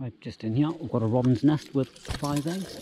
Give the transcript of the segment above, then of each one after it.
Right, just in here, we've got a robin's nest with five eggs.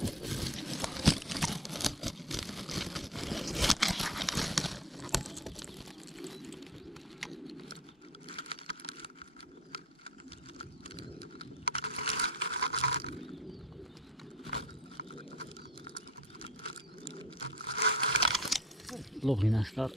Lovely nest that.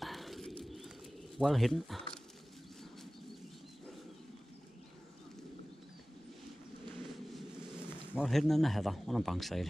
Well hidden. Var hernende هذا وأنا مبانك ساير